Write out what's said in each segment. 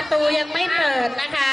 ประตูยังไม่เปิดนะคะ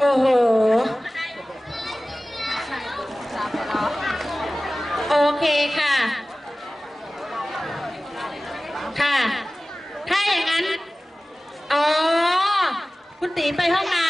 โอ้โห โอเคค่ะ ค่ะ ถ้าอย่างนั้น อ๋อ คุณตีไปห้องน้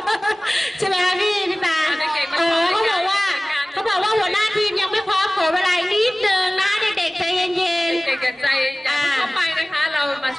ำใช่ไหมคะพี่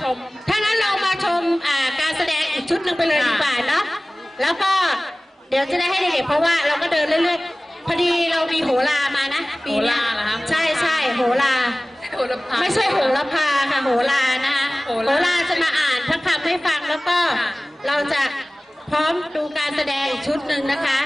ชมๆถ้างั้นเรามาชมอ่าการแสดงอีกชุดหนึ่งไปเลยดีกว่าเนาะแล้วก็เดี๋ยวจะได้ให้เด็กๆเพราะว่าเราก็เดินเรื่อยๆพอดีเรามีโหรามานะปีเนี้ยโหราเหรอคะ ใช่ใช่โหรา โหระพา ไม่ใช่โหระพาค่ะโหรานะคะโหโหราราจะมาอ่านพระคำให้ฟังแล้วก็ค่ะ เราจะพร้อมดูการแสดงอีกชุดหนึ่งนะคะ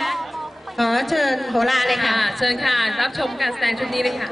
ขอเชิญโหราเลยค่ะ ค่ะเชิญค่ะ รับชมการแสดงชุดนี้เลยค่ะ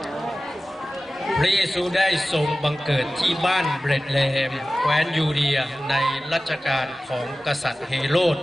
พระเยซูได้ทรงบังเกิดที่บ้านเบรตเลเฮมแคว้นยูเดียในรัชกาลของกษัตริย์เฮโรด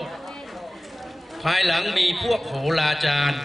ภายหลังมีพวกโหราจารย์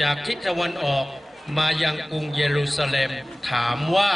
จากทิศตะวันออกมายังกรุงเยรูซาเล็มถามว่า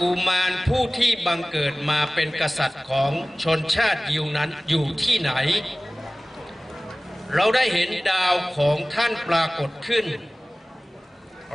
กุมารผู้ที่บังเกิดมาเป็นกษัตริย์ของชนชาติยิวนั้นอยู่ที่ไหน เราได้เห็นดาวของท่านปรากฏขึ้น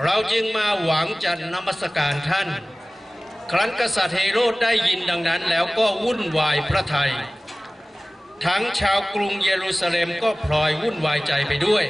เราจึงมาหวังจะนมัสการท่าน ครั้นกษัตริย์เฮโรดได้ยินดังนั้นแล้วก็วุ่นวายพระไทย ทั้งชาวกรุงเยรูซาเล็มก็พลอยวุ่นวายใจไปด้วย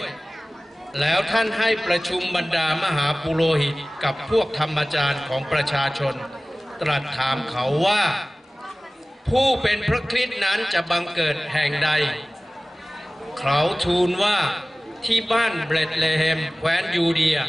แล้วท่านให้ประชุมบรรดามหาปุโรหิตกับพวกธรรมจารย์ของประชาชน ตรัสถามเขาว่า ผู้เป็นพระคริสต์นั้นจะบังเกิดแห่งใด เขาทูลว่าที่บ้านเบรตเลเฮมแคว้นยูเดีย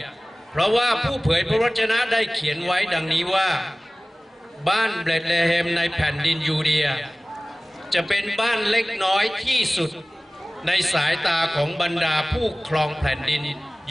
เพราะว่าผู้เผยพระวจนะได้เขียนไว้ดังนี้ว่า บ้านเบรตเลเฮมในแผ่นดินยูเดีย จะเป็นบ้านเล็กน้อยที่สุดในสายตาของบรรดาผู้ครองแผ่นดิน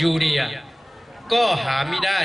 ยูเดีย ก็หาไม่ได้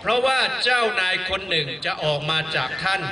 เพราะว่าเจ้านายคนหนึ่งจะออกมาจากท่าน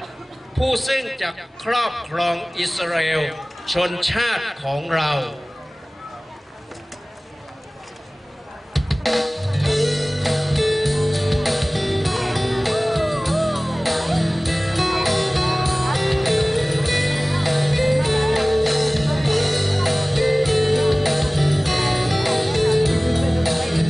ผู้ซึ่งจะครอบครองอิสราเอลชนชาติของเรา